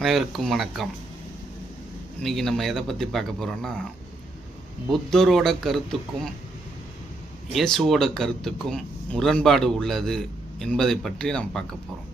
அனைவருக்கும் வணக்கம். இன்றைக்கி நம்ம எதை பற்றி பார்க்க போகிறோன்னா புத்தரோட கருத்துக்கும் இயேசுவோட கருத்துக்கும் முரண்பாடு உள்ளது என்பதை பற்றி நாம் பார்க்க போகிறோம்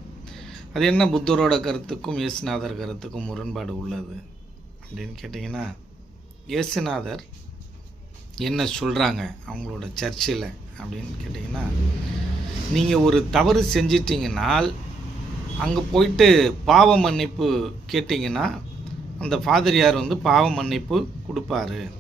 அது என்ன புத்தரோட கருத்துக்கும் இயேசுநாதர் கருத்துக்கும் முரண்பாடு உள்ளது அப்படின்னு கேட்டிங்கன்னா இயேசுநாதர் என்ன சொல்கிறாங்க அவங்களோட சர்ச்சில் அப்படின்னு கேட்டிங்கன்னா நீங்கள் ஒரு தவறு செஞ்சிட்டிங்கனால் அங்கே போயிட்டு பாவ மன்னிப்பு கேட்டிங்கன்னா அந்த ஃபாதரியார் வந்து பாவ மன்னிப்பு கொடுப்பாரு.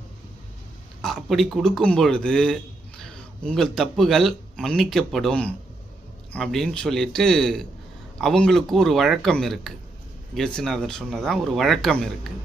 அப்படி கொடுக்கும் பொழுது உங்கள் தப்புகள் மன்னிக்கப்படும் அப்படின்னு சொல்லிட்டு அவங்களுக்கு ஒரு வழக்கம் இருக்குது இயேசுநாதர் சொன்னதான் ஒரு வழக்கம் இருக்குது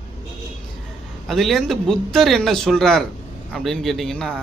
அதுலேருந்து புத்தர் என்ன சொல்கிறார் அப்படின்னு கேட்டிங்கன்னா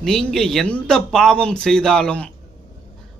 நீங்கள் எந்த பாவம் செய்தாலும்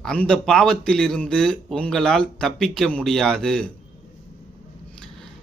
அந்த பாவத்திலிருந்து உங்களால் தப்பிக்க முடியாது.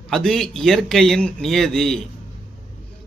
அது இயற்கையின் நியதி.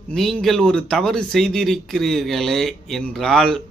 நீங்கள் ஒரு தவறு செய்திருக்கிறீர்களே என்றால்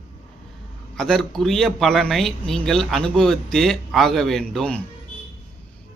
அதற்குரிய பலனை நீங்கள் அனுபவித்தே ஆக வேண்டும்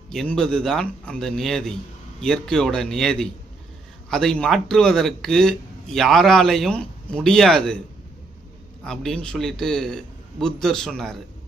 என்பதுதான் அந்த நியதி இயற்கையோட நியதி. அதை மாற்றுவதற்கு யாராலையும் முடியாது அப்படின்னு சொல்லிட்டு புத்தர் சொன்னார்.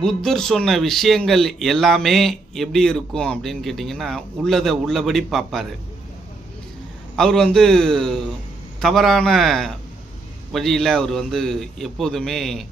புத்தர் சொன்ன விஷயங்கள் எல்லாமே எப்படி இருக்கும் அப்படின்னு கேட்டிங்கன்னா உள்ளதை உள்ளபடி பார்ப்பார். அவர் வந்து தவறான வழியில் அவர் வந்து எப்போதுமே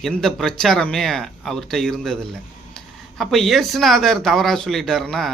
எந்த பிரச்சாரமே அவர்கிட்ட இருந்ததில்லை. அப்போ இயேசுநாதர் தவறாக சொல்லிட்டாருன்னா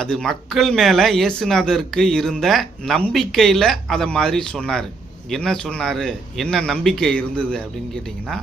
அது மக்கள் மேலே இயேசுநாதருக்கு இருந்த நம்பிக்கையில் அதை மாதிரி சொன்னார். என்ன சொன்னார்? என்ன நம்பிக்கை இருந்தது அப்படின்னு கேட்டிங்கன்னா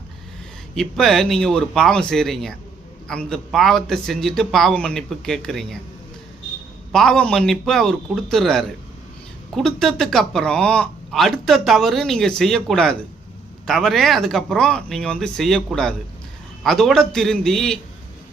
இப்போ நீங்கள் ஒரு பாவம் செய்கிறீங்க அந்த பாவத்தை செஞ்சுட்டு பாவ மன்னிப்பு கேட்குறீங்க பாவ மன்னிப்பு அவர் கொடுத்துட்றாரு கொடுத்ததுக்கு அப்புறம் அடுத்த தவறு நீங்கள் செய்யக்கூடாது. தவறே அதுக்கப்புறம் நீங்கள் வந்து செய்யக்கூடாது. அதோட திருந்தி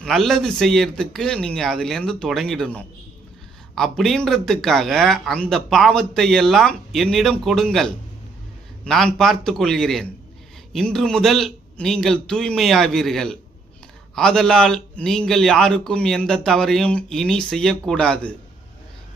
நல்லது செய்யறதுக்கு நீங்கள் அதுலேருந்து தொடங்கிடணும். அப்படின்றதுக்காக அந்த பாவத்தை எல்லாம் என்னிடம் கொடுங்கள். நான் பார்த்து கொள்கிறேன். இன்று முதல் நீங்கள் தூய்மையாவீர்கள். ஆதலால் நீங்கள் யாருக்கும் எந்த தவறையும் இனி செய்யக்கூடாது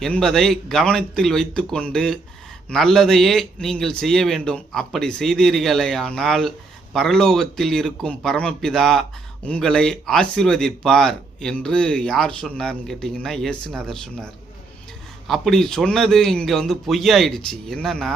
என்பதை கவனத்தில் வைத்துக்கொண்டு நல்லதையே நீங்கள் செய்ய வேண்டும். அப்படி செய்தீர்களேயானால் பரலோகத்தில் இருக்கும் பரமபிதா உங்களை ஆசிர்வதிப்பார் என்று யார் சொன்னார்னு கேட்டிங்கன்னா இயேசுநாதர் சொன்னார். அப்படி சொன்னது இங்கே வந்து பொய்யாயிடுச்சு. என்னன்னா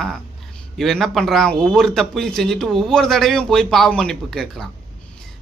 இவன் என்ன பண்ணுறான் ஒவ்வொரு தப்பையும் செஞ்சுட்டு ஒவ்வொரு தடவையும் போய் பாவ மன்னிப்பு கேட்குறான்.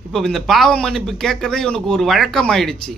இப்போ இந்த பாவ மன்னிப்பு கேட்குறதே இவனுக்கு ஒரு வழக்கம் ஆயிடுச்சு